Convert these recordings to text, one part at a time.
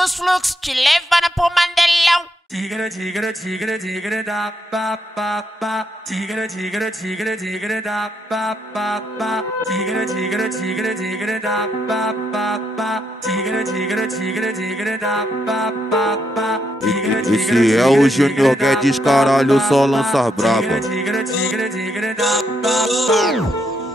dos fluxos, te levando pro Mandelão. Tigre, tigre, tigre, tigre, da, pa, pa, pa. Tigre, tigre, tigre, tigre, da, pa, pa, pa. Tigre, tigre, tigre, tigre, da, pa, pa, pa. Tigre, tigre, tigre, tigre, da, pa, pa, pa. Tigre, tigre, Esse é o Junior Guedes, caralho, só lança braba. tigre, tigre, tigre, da, pa, pa.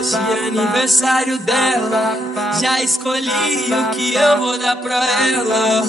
Hoje é aniversário dela. Já escolhi o que eu vou dar pra ela.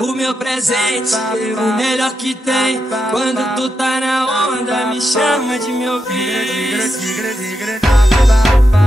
O meu presente, o melhor que tem. Quando tu tá na onda, me chama de meu filho.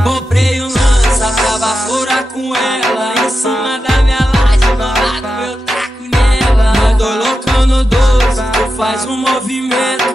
Comprei um lança pra baforar com ela. Em cima da minha laje, do lado eu taco nela. Mandou loucão no 12, tu faz um movimento.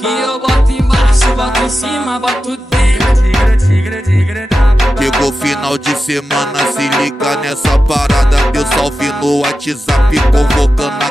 Que eu boto embaixo, boto em cima, boto dentro. Chegou final de semana, se liga nessa parada. Deu salve no WhatsApp, convocando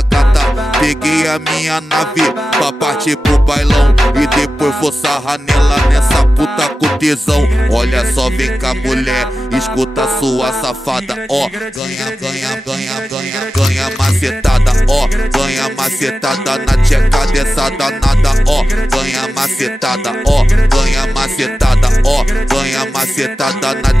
gata. Peguei a minha nave pra partir pro bailão. E depois vou sarrar nela nessa puta com tesão. Olha só, vem cá, mulher, escuta sua safada. Ó, ganha, ganha, ganha, ganha, ganha macetada. Ó, ganha macetada na tcheca dessa danada. Ó, ganha macetada. Ó, ganha macetada. Ó, ganha macetada na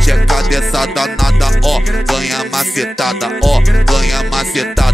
tcheca dessa danada. Ó, ganha macetada. Ó, ganha macetada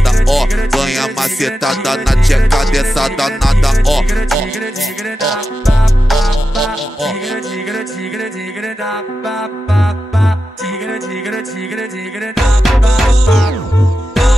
minha macetada na tcheca dessa danada, ó, ó,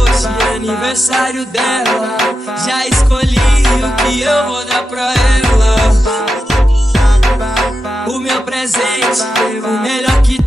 Hoje é aniversário dela, já escolhi o que eu vou dar pra ela. O meu presente, o melhor que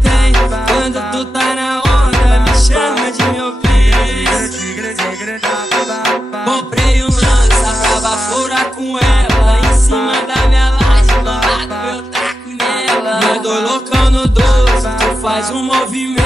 faz um movimento.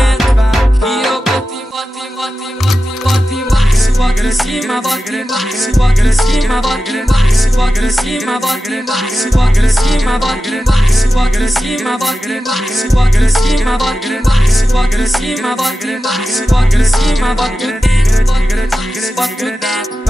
Que eu boto em, boto em, boto em, boto em, boto embaixo, boto em cima, boto embaixo, boto em cima, boto embaixo, boto em cima, boto embaixo, boto em cima, boto embaixo, boto em cima, boto embaixo, boto em cima, boto embaixo, boto em cima, boto embaixo, boto em cima, boto boto embaixo, boto dentro, boto em cima, boto dentro,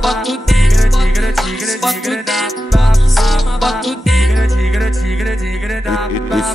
boto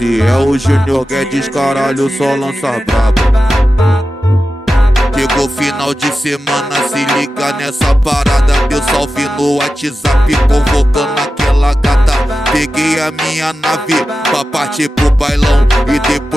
é o Junior Guedes, caralho, só lança braba. Chegou final de semana, se liga nessa parada. Deu salve no WhatsApp, convocando aquela gata. Peguei a minha nave pra partir pro bailão.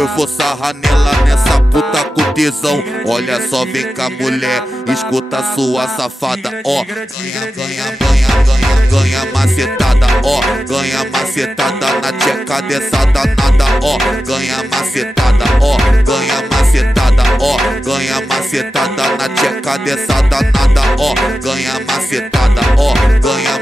E depois vou sarrar nela nessa puta com tesão. Olha só, vem cá, mulher, escuta sua safada. Ó, ganha, ganha, ganha, ganha, ganha macetada. Ó, ganha macetada na tcheca dessa danada. Ó, ganha macetada. Ó, ganha macetada. Ó, ganha macetada na tcheca dessa danada. Ó, ganha macetada. Ó, ganha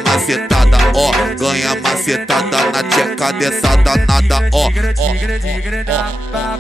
macetada. Ó, ganha macetada na tcheca dessa danada. Ó, ó, tigre, da, pa,